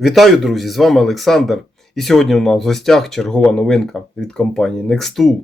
Вітаю, друзі! З вами Олександр. І сьогодні у нас в гостях чергова новинка від компанії Nextool.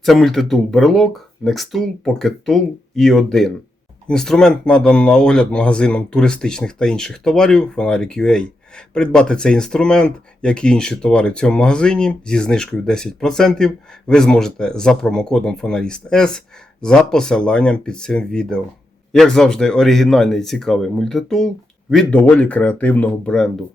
Це мультитул Berlock, Nextool, Pocket Tool і 1. Інструмент надано на огляд магазином туристичних та інших товарів Фонарик.ua. Придбати цей інструмент, як і інші товари в цьому магазині зі знижкою 10% ви зможете за промокодом Фонаріст S за посиланням під цим відео. Як завжди, оригінальний і цікавий мультитул від доволі креативного бренду.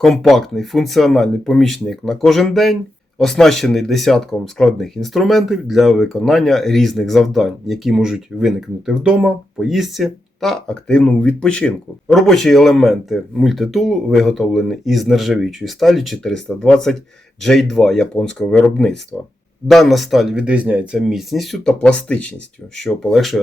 Компактний функціональний помічник на кожен день, оснащений десятком складних інструментів для виконання різних завдань, які можуть виникнути вдома, поїздці та активному відпочинку. Робочі елементи мультитулу виготовлені із нержавіючої сталі 420 J2 японського виробництва. Дана сталь відрізняється міцністю та пластичністю, що полегшує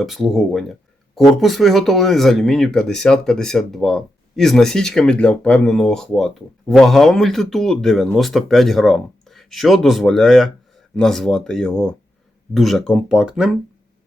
обслуговування. Корпус виготовлений з алюмінію 5052 із насічками для впевненого хвату. Вага мультитулу 95 грам, що дозволяє назвати його дуже компактним,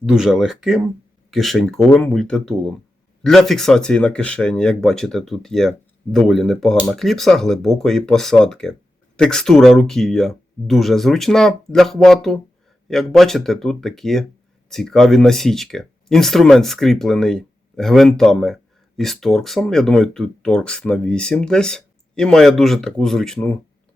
дуже легким кишеньковим мультитулом. Для фіксації на кишені, як бачите, тут є доволі непогана кліпса глибокої посадки. Текстура руків'я дуже зручна для хвату. Як бачите, тут такі цікаві насічки. Інструмент скріплений гвинтами із торксом. Я думаю, тут торкс на 8 десь. І має дуже таку зручну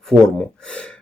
форму.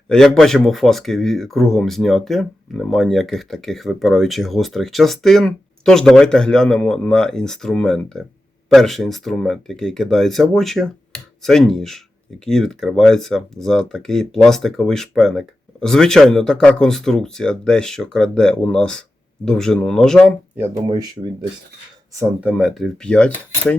Як бачимо, фаски кругом зняті, немає ніяких таких випираючих гострих частин. Тож давайте глянемо на інструменти. Перший інструмент, який кидається в очі, це ніж, який відкривається за такий пластиковий шпеник. Звичайно, така конструкція дещо краде у нас довжину ножа. Я думаю, що він десь сантиметрів 5 цей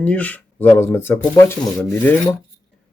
ніж. Зараз ми це побачимо, заміряємо.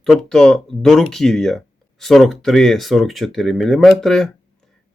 Тобто до руків'я 43-44 мм,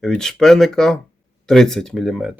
від шпеника 30 мм.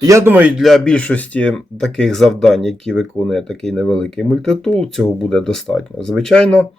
Я думаю, для більшості таких завдань, які виконує такий невеликий мультитул, цього буде достатньо. Звичайно,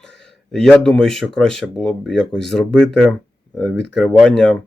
я думаю, що краще було б якось зробити е, відкривання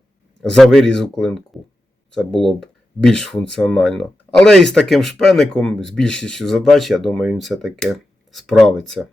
за вирізу клинку. Це було б більш функціонально. Але і з таким шпеником, з більшістю задач, я думаю, він все-таки справиться.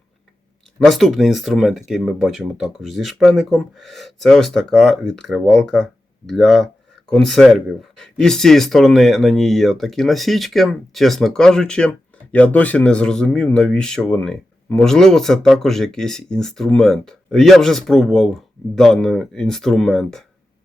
Наступний інструмент, який ми бачимо також зі шпеником, це ось така відкривалка для консервів. І з цієї сторони на ній є такі насічки. Чесно кажучи, я досі не зрозумів, навіщо вони. Можливо, це також якийсь інструмент. Я вже спробував даний інструмент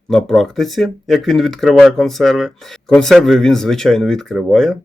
на практиці, як він відкриває консерви. Консерви він, звичайно, відкриває,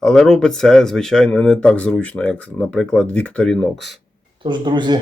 але робить це, звичайно, не так зручно, як, наприклад, Victorinox. Тож, друзі,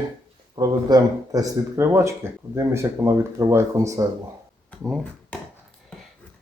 проведемо тест відкривачки. Подивимось, як вона відкриває консерву. Ну,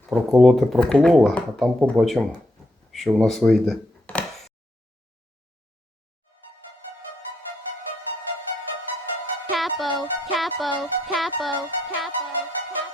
проколоти проколола, а там побачимо, що в нас вийде. Capo, capo, capo, capo, capo.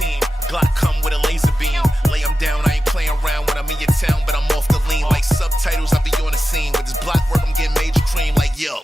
Team. Glock come with a laser beam. Lay 'em down, I ain't playing around when I'm in your town, but I'm off the lean. Like subtitles, I be on the scene. With this block work, I'm getting major cream. Like yo,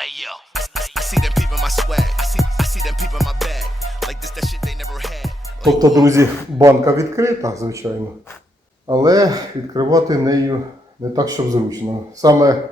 like yo. I, I, I see them peeping my swag. I see, I see them peeping my bag. Like this, that shit they never had. Тобто, друзі, банка відкрита, звичайно. Але відкривати нею не так, щоб зручно. Саме,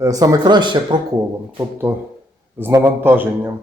е, саме краще проколом, тобто з навантаженням.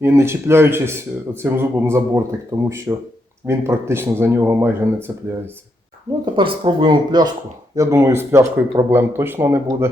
І не чіпляючись цим зубом за бортик, тому що він практично за нього майже не цепляється. Ну, тепер спробуємо пляшку. Я думаю, з пляшкою проблем точно не буде.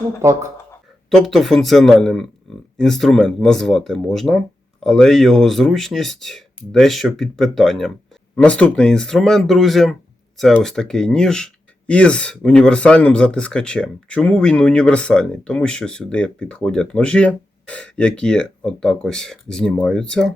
Ну так. Тобто функціональним інструмент назвати можна, але його зручність дещо під питанням. Наступний інструмент, друзі, це ось такий ніж із універсальним затискачем. Чому він універсальний? Тому що сюди підходять ножі, які отак ось знімаються.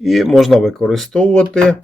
І можна використовувати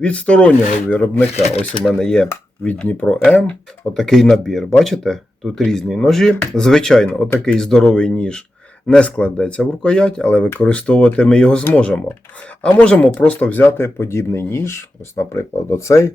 від стороннього виробника. Ось у мене є від Дніпро М отакий набір. Бачите? Тут різні ножі. Звичайно, отакий здоровий ніж не складеться в рукоять, але використовувати ми його зможемо. А можемо просто взяти подібний ніж. Ось, наприклад, оцей.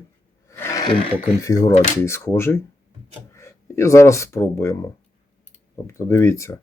Він по конфігурації схожий. І зараз спробуємо. Тобто, дивіться,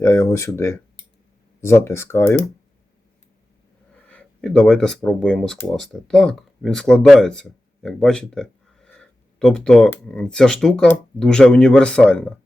я його сюди затискаю. І давайте спробуємо скласти. Так, він складається. Як бачите, Тобто ця штука дуже універсальна.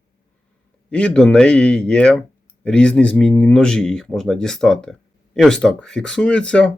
І до неї є різні змінні ножі, їх можна дістати. І ось так фіксується,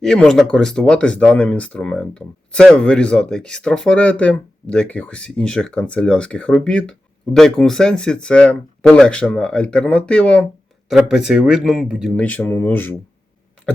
і можна користуватись даним інструментом. Це вирізати якісь трафарети для якихось інших канцелярських робіт. У деякому сенсі це полегшена альтернатива трапецієвидному будівничному ножу.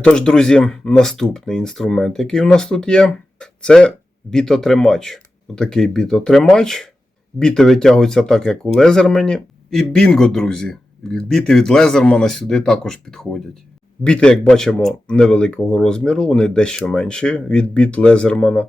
Тож, друзі, наступний інструмент, який у нас тут є, це бітотримач. Отакий бітотримач. Біти витягуються так, як у лезермені. І бінго, друзі. Біти від лезермана сюди також підходять. Біти, як бачимо, невеликого розміру, вони дещо менші від біт лезермана.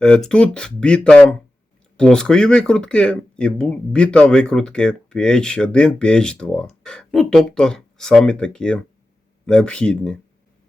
Е, Тут біта плоскої викрутки і біта викрутки PH1, PH2. Ну, тобто, самі такі необхідні.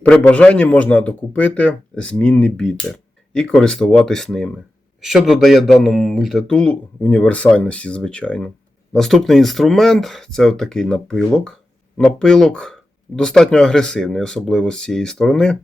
При бажанні можна докупити змінні біти і користуватись ними. Що додає даному мультитулу універсальності, звичайно. Наступний інструмент це такий напилок. Напилок достатньо агресивний, особливо з цієї сторони.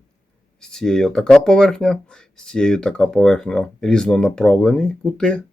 З цієї така поверхня, з цією така поверхня різнонаправлені кути.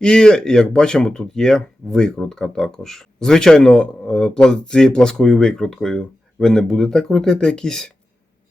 І, як бачимо, тут є викрутка також. Звичайно, е, цією пласкою викруткою ви не будете крутити якісь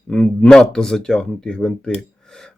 надто затягнуті гвинти.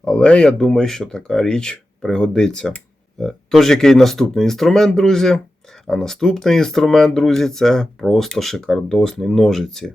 Але я думаю, що така річ пригодиться. Е, Тож, який наступний інструмент, друзі? А наступний інструмент, друзі, це просто шикардосні ножиці.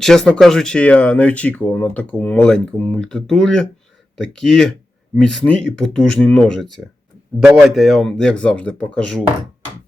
Чесно кажучи, я не очікував на такому маленькому мультитулі такі міцні і потужні ножиці. Давайте я вам, як завжди, покажу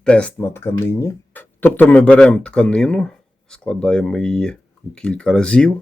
тест на тканині. Тобто ми беремо тканину, складаємо її у кілька разів,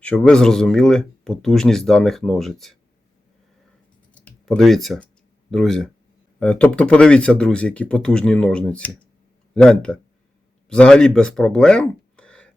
щоб ви зрозуміли потужність даних ножиць. Подивіться, друзі. Е, Тобто, подивіться, друзі, які потужні ножниці. Гляньте. Взагалі без проблем.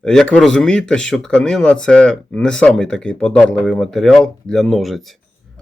Як ви розумієте, що тканина це не самий такий подарливий матеріал для ножиць.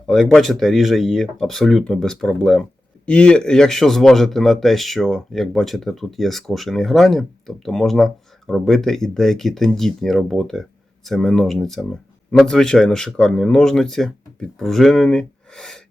Але як бачите, ріже її абсолютно без проблем. І якщо зважити на те, що, як бачите, тут є скошені грані, тобто можна робити і деякі тендітні роботи цими ножницями. Надзвичайно шикарні ножниці, підпружинені.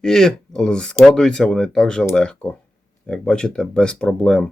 І складуються вони також легко. Як бачите, без проблем.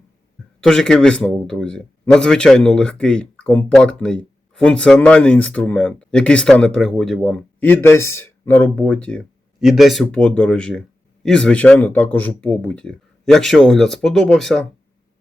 Тож, який висновок, друзі? Надзвичайно легкий, компактний, функціональний інструмент, який стане пригоді вам і десь на роботі, і десь у подорожі, і, звичайно, також у побуті. Якщо огляд сподобався,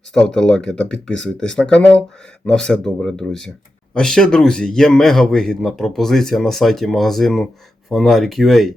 ставте лайки та підписуйтесь на канал. На все добре, друзі. А ще, друзі, є мега вигідна пропозиція на сайті магазину Фонарик.ua.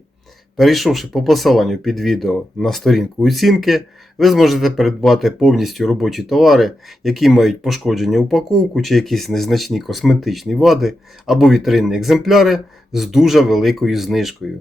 Перейшовши по посиланню під відео на сторінку оцінки, ви зможете придбати повністю робочі товари, які мають пошкодження упаковку чи якісь незначні косметичні вади або вітринні екземпляри з дуже великою знижкою.